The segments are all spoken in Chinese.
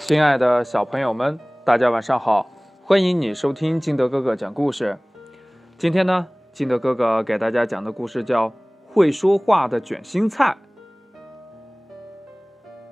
亲爱的小朋友们，大家晚上好！欢迎你收听金德哥哥讲故事。今天呢，金德哥哥给大家讲的故事叫《会说话的卷心菜》。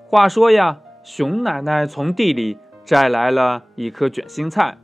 话说呀，熊奶奶从地里摘来了一颗卷心菜，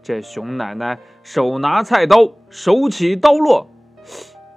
这熊奶奶手拿菜刀，手起刀落，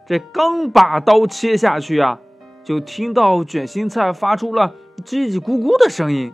这刚把刀切下去啊，就听到卷心菜发出了叽叽咕咕的声音。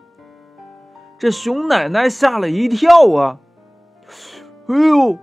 这熊奶奶吓了一跳啊！哎呦，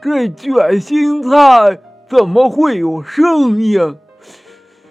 这卷心菜怎么会有声音？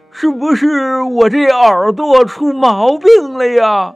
是不是我这耳朵出毛病了呀？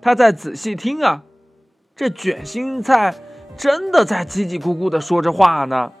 他再仔细听啊，这卷心菜真的在叽叽咕咕的说着话呢。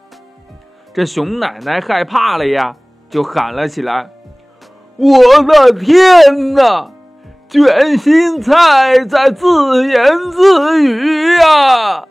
这熊奶奶害怕了呀，就喊了起来：“我的天哪！”卷心菜在自言自语呀，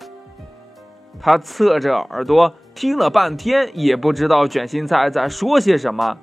他侧着耳朵听了半天，也不知道卷心菜在说些什么。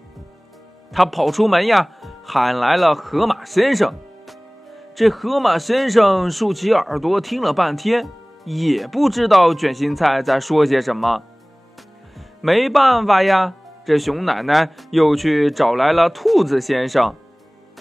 他跑出门呀，喊来了河马先生。这河马先生竖起耳朵听了半天，也不知道卷心菜在说些什么。没办法呀，这熊奶奶又去找来了兔子先生。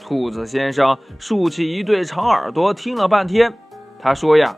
兔子先生竖起一对长耳朵，听了半天，他说：“呀，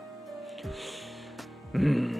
嗯，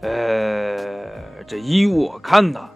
呃，这依我看呐，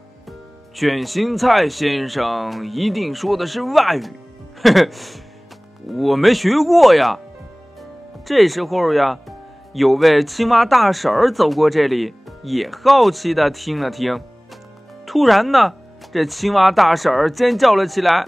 卷心菜先生一定说的是外语，嘿嘿，我没学过呀。”这时候呀，有位青蛙大婶儿走过这里，也好奇的听了听，突然呢。这青蛙大婶儿尖叫了起来：“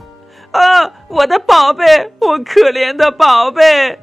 啊，我的宝贝，我可怜的宝贝！”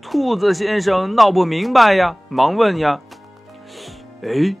兔子先生闹不明白呀，忙问呀：“哎，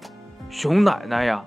熊奶奶呀，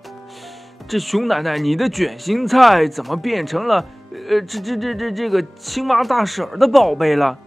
这熊奶奶，你的卷心菜怎么变成了……呃，这这这这这个青蛙大婶儿的宝贝了？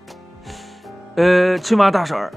呃，青蛙大婶儿，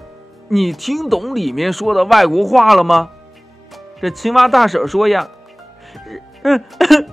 你听懂里面说的外国话了吗？”这青蛙大婶说呀。嗯，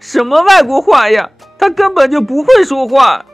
什么外国话呀？他根本就不会说话。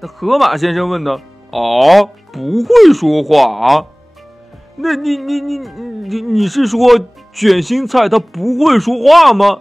那河马先生问道：“啊，不会说话啊？那你你你你你是说卷心菜它不会说话吗？”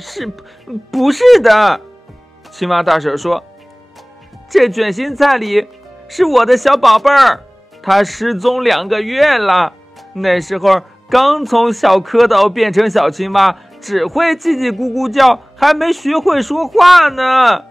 是，不是的。青蛙大婶说：“这卷心菜里是我的小宝贝儿，它失踪两个月了。那时候。”刚从小蝌蚪变成小青蛙，只会叽叽咕咕叫，还没学会说话呢。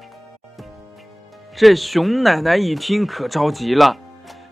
这熊奶奶一听可着急了，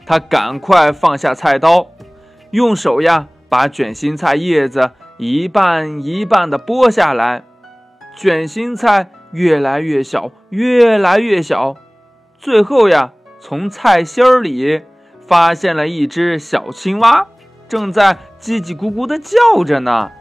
她赶快放下菜刀，用手呀把卷心菜叶子一半一半的剥下来。卷心菜越来越小，越来越小，最后呀，从菜心儿里发现了一只小青蛙。正在叽叽咕咕的叫着呢，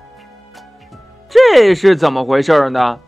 这是怎么回事呢？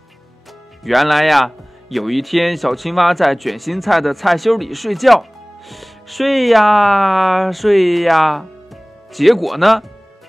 原来呀，有一天小青蛙在卷心菜的菜心里睡觉，睡呀睡呀，结果呢，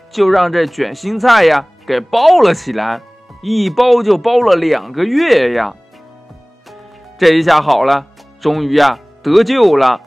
就让这卷心菜呀给包了起来，一包就包了两个月呀。这一下好了，终于呀得救了。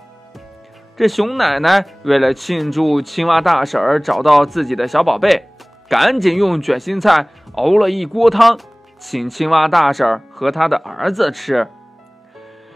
这熊奶奶为了庆祝青蛙大婶儿找到自己的小宝贝，赶紧用卷心菜熬了一锅汤，请青蛙大婶儿和他的儿子吃。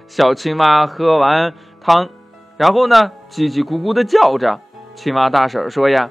小青蛙喝完汤，然后呢，叽叽咕咕的叫着。青蛙大婶儿说：“呀，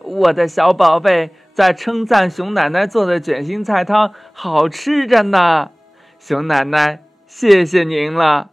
我的小宝贝在称赞熊奶奶做的卷心菜汤好吃着呢。熊奶奶，谢谢您了。”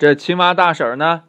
这青蛙大婶呢，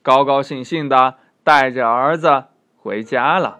高高兴兴的带着儿子回家了。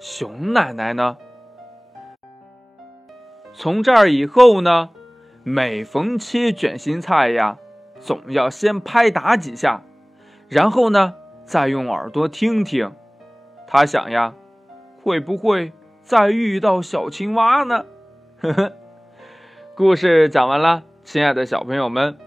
熊奶奶呢，从这儿以后呢，每逢切卷心菜呀，总要先拍打几下，然后呢，再用耳朵听听。他想呀，会不会再遇到小青蛙呢？呵呵，故事讲完了，亲爱的小朋友们。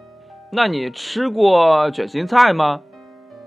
那你吃过卷心菜吗？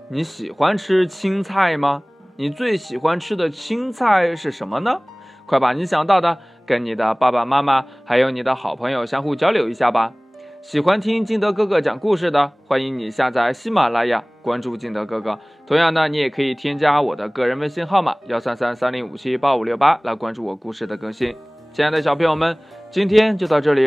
你喜欢吃青菜吗？你最喜欢吃的青菜是什么呢？快把你想到的跟你的爸爸妈妈还有你的好朋友相互交流一下吧。喜欢听金德哥哥讲故事的，欢迎你下载喜马拉雅，关注金德哥哥。同样呢，你也可以添加我的个人微信号码幺三三三零五七八五六八来关注我故事的更新。亲爱的小朋友们，今天就到这里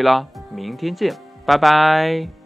了，明天见，拜拜。